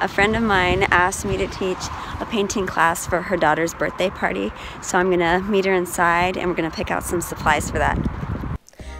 A friend of mine asked me to teach a painting class for her daughter's birthday party, so I'm gonna meet her inside and we're gonna pick out some supplies for that.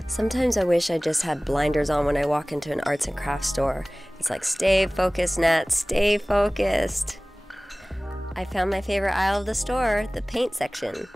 Sometimes I wish I just had blinders on when I walk into an arts and crafts store. It's like, stay focused, Nat, stay focused. I found my favorite aisle of the store, the paint section.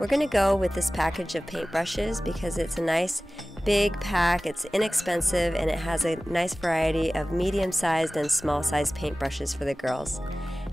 We're gonna go with this package of paintbrushes because it's a nice big pack, it's inexpensive, and it has a nice variety of medium-sized and small-sized paintbrushes for the girls.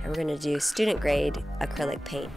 And we're gonna do student grade acrylic paint.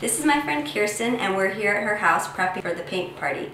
This is my friend Kirsten and we're here at her house prepping for the paint party.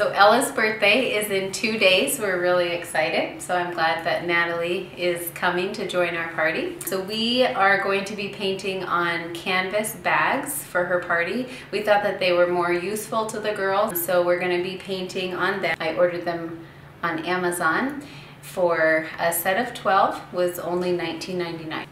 So Ella's birthday is in two days. We're really excited. So I'm glad that Natalie is coming to join our party. So we are going to be painting on canvas bags for her party. We thought that they were more useful to the girls. So we're gonna be painting on them. I ordered them on Amazon for a set of 12 was only $19.99.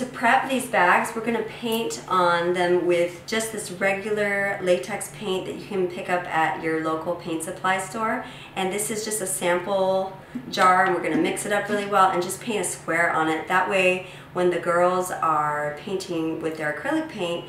To prep these bags, we're going to paint on them with just this regular latex paint that you can pick up at your local paint supply store. And this is just a sample jar and we're going to mix it up really well and just paint a square on it. That way, when the girls are painting with their acrylic paint,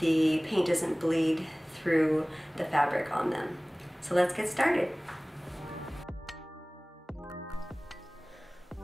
the paint doesn't bleed through the fabric on them. So let's get started.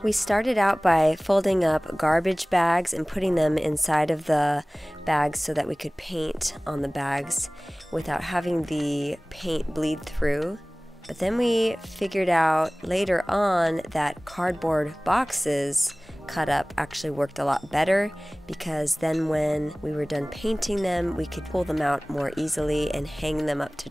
We started out by folding up garbage bags and putting them inside of the bags so that we could paint on the bags without having the paint bleed through. But then we figured out later on that cardboard boxes cut up actually worked a lot better because then when we were done painting them, we could pull them out more easily and hang them up to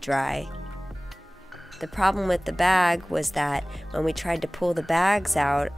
dry. The problem with the bag was that when we tried to pull the bags out,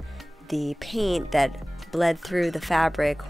the paint that bled through the fabric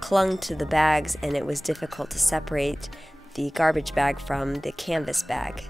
clung to the bags and it was difficult to separate the garbage bag from the canvas bag.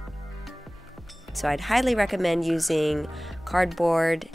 So I'd highly recommend using cardboard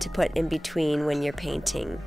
to put in between when you're painting.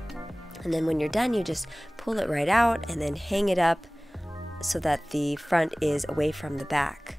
And then when you're done, you just pull it right out and then hang it up so that the front is away from the back.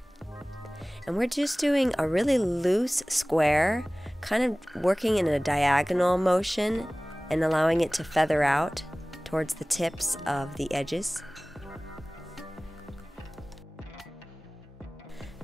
And we're just doing a really loose square kind of working in a diagonal motion and allowing it to feather out towards the tips of the edges.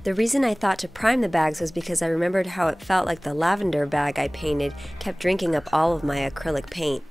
The reason I thought to prime the bags was because I remembered how it felt like the lavender bag I painted kept drinking up all of my acrylic paint.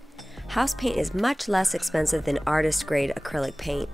House paint is much less expensive than artist grade acrylic paint.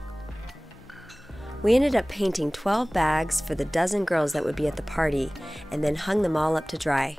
We ended up painting 12 bags for the dozen girls that would be at the party and then hung them all up to dry.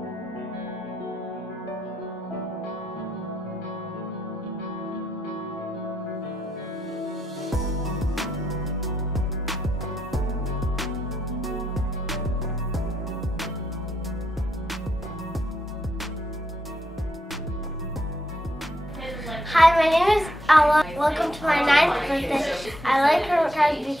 Hi, my name is Ella. Welcome to my ninth birthday. I like hermit crabs because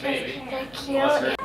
they're cute.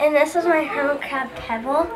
And this is my hermit crab pebble.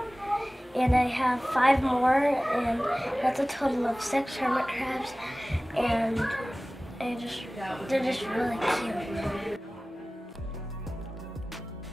And I have five more, and that's a total of six hermit crabs. And they just, they're just really cute.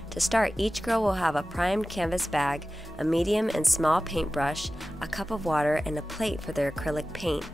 To start, each girl will have a primed canvas bag, a medium and small paintbrush, a cup of water, and a plate for their acrylic paint.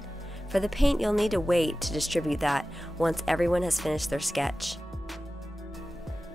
For the paint, you'll need to wait to distribute that once everyone has finished their sketch.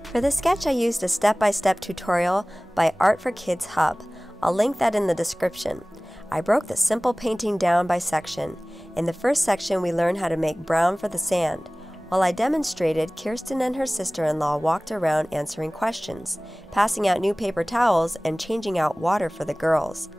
For the sketch, I used a step-by-step -step tutorial by Art for Kids Hub. I'll link that in the description. I broke the simple painting down by section. In the first section, we learned how to make brown for the sand. While I demonstrated, Kirsten and her sister-in-law walked around answering questions, passing out new paper towels, and changing out water for the girls.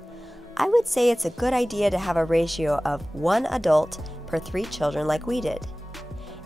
I would say it's a good idea to have a ratio of one adult per three children like we did.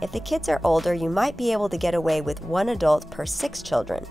If the kids are older, you might be able to get away with one adult per six children.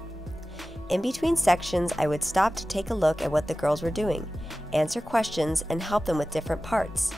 In between sections, I would stop to take a look at what the girls were doing, answer questions, and help them with different parts.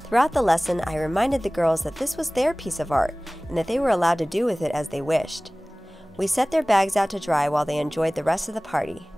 Throughout the lesson, I reminded the girls that this was their piece of art and that they were allowed to do with it as they wished. We set their bags out to dry while they enjoyed the rest of the party.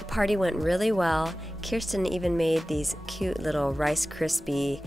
The party went really well. Kirsten even made these cute little Rice Krispie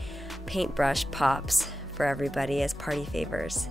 paintbrush pops for everybody as party favors.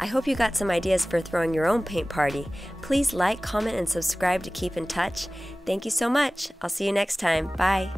I hope you got some ideas for throwing your own paint party. Please like, comment, and subscribe to keep in touch. Thank you so much. I'll see you next time. Bye.